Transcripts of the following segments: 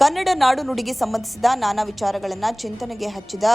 ಕನ್ನಡ ನಾಡು ನುಡಿಗೆ ಸಂಬಂಧಿಸಿದ ನಾನಾ ವಿಚಾರಗಳನ್ನು ಚಿಂತನೆಗೆ ಹಚ್ಚಿದ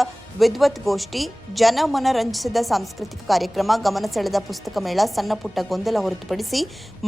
ವಿದ್ವತ್ ಗೋಷ್ಠಿ ಜನಮನರಂಜಿಸಿದ ಸಾಂಸ್ಕೃತಿಕ ಕಾರ್ಯಕ್ರಮ, ಗಮನ ಸೆಳೆದ ಪುಸ್ತಕ ಮೇಳ, ಸಣ್ಣ ಪುಟ್ಟ ಗೊಂದಲ ಹೊರತುಪಡಿಸಿ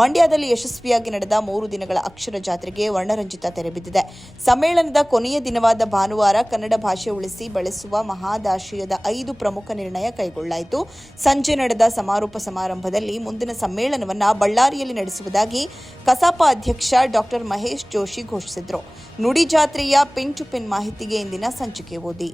ಮಂಡ್ಯದಲ್ಲಿ ಯಶಸ್ವಿಯಾಗಿ ನಡೆದ ಮೂರು ದಿನಗಳ ಅಕ್ಷರ ಜಾತ್ರೆಗೆ ವರ್ಣರಂಜಿತ ತೆರೆಬಿದ್ದಿದೆ ಸಮ್ಮೇಳನದ ಕೊನೆಯ ದಿನವಾದ ಭಾನುವಾರ ಕನ್ನಡ ಭಾಷೆ ಉಳಿಸಿ ಬೆಳೆಸುವ ಮಹಾದಾಶಯದ ಐದು ಪ್ರಮುಖ ನಿರ್ಣಯ ಕೈಗೊಳ್ಳಾಯಿತು. ಸಂಜೆ ನಡೆದ ಸಮಾರೋಪ ಸಮಾರಂಭದಲ್ಲಿ ಮುಂದಿನ ಸಮ್ಮೇಳನವನ್ನು ಬಳ್ಳಾರಿಯಲ್ಲಿ ನಡೆಸುವುದಾಗಿ ಕಸಾಪ ಅಧ್ಯಕ್ಷ ಡಾಕ್ಟರ್ ಮಹೇಶ್ ಜೋಶಿ ಘೋಷಿಸಿದರು. ನುಡಿ ಜಾತ್ರೆಯ ಪಿನ್ ಟು ಪಿನ್ ಮಾಹಿತಿಗೆ ಇಂದಿನ ಸಂಚಿಕೆ ಓದಿ.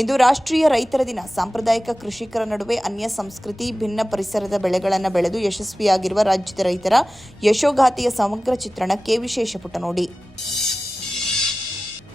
ಇಂದು ರಾಷ್ಟ್ರೀಯ ರೈತರ ದಿನ. ಸಾಂಪ್ರದಾಯಿಕ ಕೃಷಿಕರ ನಡುವೆ ಅನ್ಯ ಸಂಸ್ಕೃತಿ, ಭಿನ್ನ ಪರಿಸರದ ಬೆಳೆಗಳನ್ನು ಬೆಳೆದು ಯಶಸ್ವಿಯಾಗಿರುವ ರಾಜ್ಯದ ರೈತರ ಯಶೋಗಾಥೆಯ ಸಮಗ್ರ ಚಿತ್ರಣಕ್ಕೆ ವಿಶೇಷ ಪುಟ ನೋಡಿ.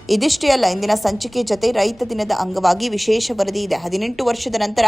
ಇದಿಷ್ಟೇ ಅಲ್ಲ, ಇಂದಿನ ಸಂಚಿಕೆ ಜತೆ ರೈತ ದಿನದ ಅಂಗವಾಗಿ ವಿಶೇಷ ವರದಿ ಇದೆ. ಹದಿನೆಂಟು ವರ್ಷದ ನಂತರ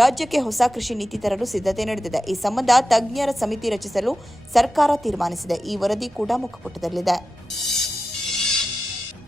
ರಾಜ್ಯಕ್ಕೆ ಹೊಸ ಕೃಷಿ ನೀತಿ ತರಲು ಸಿದ್ಧತೆ ನಡೆದಿದೆ. ಈ ಸಂಬಂಧ ತಜ್ಞರ ಸಮಿತಿ ರಚಿಸಲು ಸರ್ಕಾರ ತೀರ್ಮಾನಿಸಿದೆ. ಈ ವರದಿ ಕೂಡ ಮುಖಪುಟದಲ್ಲಿದೆ.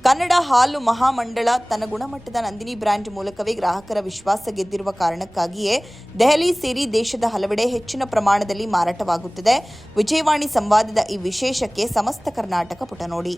ಕನ್ನಡ ಹಾಲು ಮಹಾಮಂಡಳ ತನ್ನ ಗುಣಮಟ್ಟದ ನಂದಿನಿ ಬ್ರ್ಯಾಂಡ್ ಮೂಲಕವೇ ಗ್ರಾಹಕರ ವಿಶ್ವಾಸ ಗೆದ್ದಿರುವ ಕಾರಣಕ್ಕಾಗಿಯೇ ದೆಹಲಿ ಸೇರಿ ದೇಶದ ಹಲವೆಡೆ ಹೆಚ್ಚಿನ ಪ್ರಮಾಣದಲ್ಲಿ ಮಾರಾಟವಾಗುತ್ತಿದೆ. ವಿಜಯವಾಣಿ ಸಂವಾದದ ಈ ವಿಶೇಷಕ್ಕೆ ಸಮಸ್ತ ಕರ್ನಾಟಕ ಪುಟ ನೋಡಿ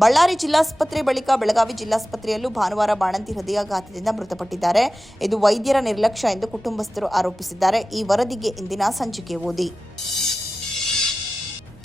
ಬಳ್ಳಾರಿ ಜಿಲ್ಲಾಸ್ಪತ್ರೆ ಬಳಿಕ ಬೆಳಗಾವಿ ಜಿಲ್ಲಾಸ್ಪತ್ರೆಯಲ್ಲೂ ಭಾನುವಾರ ಬಾಣಂತಿ ಹೃದಯಾಘಾತದಿಂದ ಮೃತಪಟ್ಟಿದ್ದಾರೆ. ಇದು ವೈದ್ಯರ ನಿರ್ಲಕ್ಷ್ಯ ಎಂದು ಕುಟುಂಬಸ್ಥರು ಆರೋಪಿಸಿದ್ದಾರೆ. ಈ ವರದಿಗೆ ಇಂದಿನ ಸಂಚಿಕೆ ಓದಿ.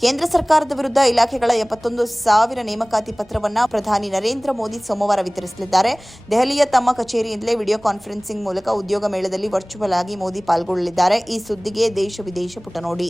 ಕೇಂದ್ರ ಸರ್ಕಾರದ ವಿರುದ್ಧ ಇಲಾಖೆಗಳ ಎಪ್ಪತ್ತೊಂದು ಸಾವಿರ ನೇಮಕಾತಿ ಪತ್ರವನ್ನ ಪ್ರಧಾನಿ ನರೇಂದ್ರ ಮೋದಿ ಸೋಮವಾರ ವಿತರಿಸಲಿದ್ದಾರೆ. ದೆಹಲಿಯ ತಮ್ಮ ಕಚೇರಿಯಿಂದಲೇ ವಿಡಿಯೋ ಕಾನ್ಫರೆನ್ಸಿಂಗ್ ಮೂಲಕ ಉದ್ಯೋಗ ಮೇಳದಲ್ಲಿ ವರ್ಚುವಲ್ ಆಗಿ ಮೋದಿ ಪಾಲ್ಗೊಳ್ಳಲಿದ್ದಾರೆ. ಈ ಸುದ್ದಿಗೆ ದೇಶ ವಿದೇಶ ಪುಟ ನೋಡಿ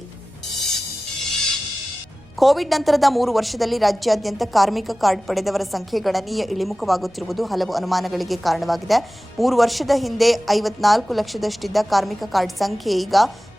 ಕೋವಿಡ್ ನಂತರದ ಮೂರು ವರ್ಷದಲ್ಲಿ ರಾಜ್ಯಾದ್ಯಂತ ಕಾರ್ಮಿಕ ಕಾರ್ಡ್ ಪಡೆದವರ ಸಂಖ್ಯೆ ಗಣನೀಯ ಇಳಿಮುಖವಾಗುತ್ತಿರುವುದು ಹಲವು ಅನುಮಾನಗಳಿಗೆ ಕಾರಣವಾಗಿದೆ. ಮೂರು ವರ್ಷದ ಹಿಂದೆ ಐವತ್ನಾಲ್ಕು ಲಕ್ಷದಷ್ಟಿದ್ದ ಕಾರ್ಮಿಕ ಕಾರ್ಡ್ ಸಂಖ್ಯೆ ಈಗ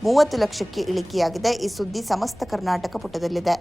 ಮೂವತ್ತು ಲಕ್ಷಕ್ಕೆ ಇಳಿಕೆಯಾಗಿದೆ. ಈ ಸುದ್ದಿ ಸಮಸ್ತ ಕರ್ನಾಟಕ ಪುಟದಲ್ಲಿದೆ.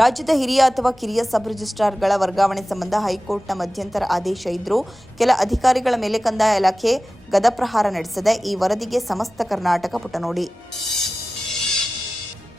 ರಾಜ್ಯದ ಹಿರಿಯ ಅಥವಾ ಕಿರಿಯ ಸಬ್ ರಿಜಿಸ್ಟ್ರಾರ್ಗಳ ವರ್ಗಾವಣೆ ಸಂಬಂಧ ಹೈಕೋರ್ಟ್ನ ಮಧ್ಯಂತರ ಆದೇಶ ಇದ್ರೂ ಕೆಲ ಅಧಿಕಾರಿಗಳ ಮೇಲೆ ಕಂದಾಯ ಇಲಾಖೆ ಗದಪ್ರಹಾರ ನಡೆಸಿದೆ ಈ ವರದಿಗೆ ಸಮಸ್ತ ಕರ್ನಾಟಕ ಪುಟ ನೋಡಿ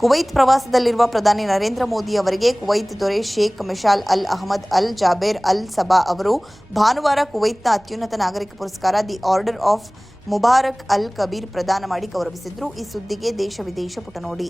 ಕುವೈತ್ ಪ್ರವಾಸದಲ್ಲಿರುವ ಪ್ರಧಾನಿ ನರೇಂದ್ರ ಮೋದಿ ಅವರಿಗೆ ಕುವೈತ್ ದೊರೆ ಶೇಖ್ ಮಿಶಾಲ್ ಅಲ್ ಅಹಮದ್ ಅಲ್ ಜಾಬೇರ್ ಅಲ್ ಸಬಾ ಅವರು ಭಾನುವಾರ ಕುವೈತ್ನ ಅತ್ಯುನ್ನತ ನಾಗರಿಕ ಪುರಸ್ಕಾರ ದಿ ಆರ್ಡರ್ ಆಫ್ ಮುಬಾರಕ್ ಅಲ್ ಕಬೀರ್ ಪ್ರದಾನ ಮಾಡಿ ಗೌರವಿಸಿದ್ರು. ಈ ಸುದ್ದಿಗೆ ದೇಶ ವಿದೇಶ ಪುಟ ನೋಡಿ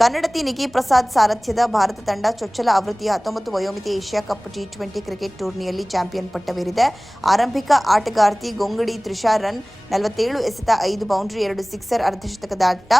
ಕನ್ನಡತಿ ನಿಖಿ ಪ್ರಸಾದ್ ಸಾರಥ್ಯದ ಭಾರತ ತಂಡ ಚೊಚ್ಚಲ ಆವೃತ್ತಿಯ ಹತ್ತೊಂಬತ್ತು ವಯೋಮಿತಿ Asia cup T twenty cricket ಟೂರ್ನಿಯಲ್ಲಿ ಚಾಂಪಿಯನ್ ಪಟ್ಟವೇರಿದೆ. ಆರಂಭಿಕ ಆಟಗಾರ್ತಿ ಗೊಂಗಡಿ ತ್ರಿಷಾ ರನ್, ನಲವತ್ತೇಳು ಎಸೆತ, ಐದು ಬೌಂಡ್ರಿ, ಎರಡು ಸಿಕ್ಸರ್ ಅರ್ಧಶತಕದಾಟ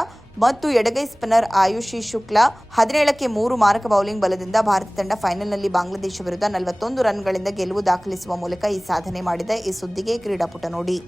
ಮತ್ತು ಎಡಗೈ ಸ್ಪಿನ್ನರ್ ಆಯುಷಿ ಶುಕ್ಲಾ ಹದಿನೇಳಕ್ಕೆ ಮೂರು ಮಾರಕ ಬೌಲಿಂಗ್ ಬಲದಿಂದ ಭಾರತ ತಂಡ ಫೈನಲ್ನಲ್ಲಿ ಬಾಂಗ್ಲಾದೇಶ ವಿರುದ್ಧ ನಲವತ್ತೊಂದು ರನ್ಗಳಿಂದ ಗೆಲುವು ದಾಖಲಿಸುವ ಮೂಲಕ ಈ ಸಾಧನೆ ಮಾಡಿದೆ. ಈ ಸುದ್ದಿಗೆ ಕ್ರೀಡಾಪುಟ ನೋಡಿ.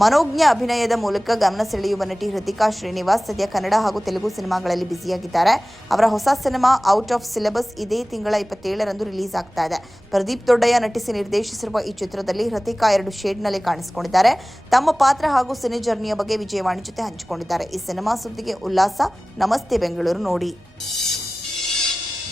ಮನೋಜ್ಞ ಅಭಿನಯದ ಮೂಲಕ ಗಮನ ಸೆಳೆಯುವ ನಟಿ ಹೃತಿಕಾ ಶ್ರೀನಿವಾಸ್ ಸದ್ಯ ಕನ್ನಡ ಹಾಗೂ ತೆಲುಗು ಸಿನಿಮಾಗಳಲ್ಲಿ ಬ್ಯುಸಿಯಾಗಿದ್ದಾರೆ. ಅವರ ಹೊಸ ಸಿನಿಮಾ ಔಟ್ ಆಫ್ ಸಿಲೆಬಸ್ ಇದೇ ತಿಂಗಳ ಇಪ್ಪತ್ತೇಳರಂದು ರಿಲೀಸ್ ಆಗ್ತಾ ಇದೆ. ಪ್ರದೀಪ್ ದೊಡ್ಡಯ್ಯ ನಟಿಸಿ ನಿರ್ದೇಶಿಸಿರುವ ಈ ಚಿತ್ರದಲ್ಲಿ ಹೃತಿಕಾ ಎರಡು ಶೇಡ್ನಲ್ಲಿ ಕಾಣಿಸಿಕೊಂಡಿದ್ದಾರೆ. ತಮ್ಮ ಪಾತ್ರ ಹಾಗೂ ಸಿನಿ ಜರ್ನಿಯ ಬಗ್ಗೆ ವಿಜಯವಾಣಿ ಜೊತೆ ಹಂಚಿಕೊಂಡಿದ್ದಾರೆ. ಈ ಸಿನಿಮಾ ಸುದ್ದಿಗೆ ಉಲ್ಲಾಸ. ನಮಸ್ತೆ, ಬೆಂಗಳೂರು ನೋಡಿ.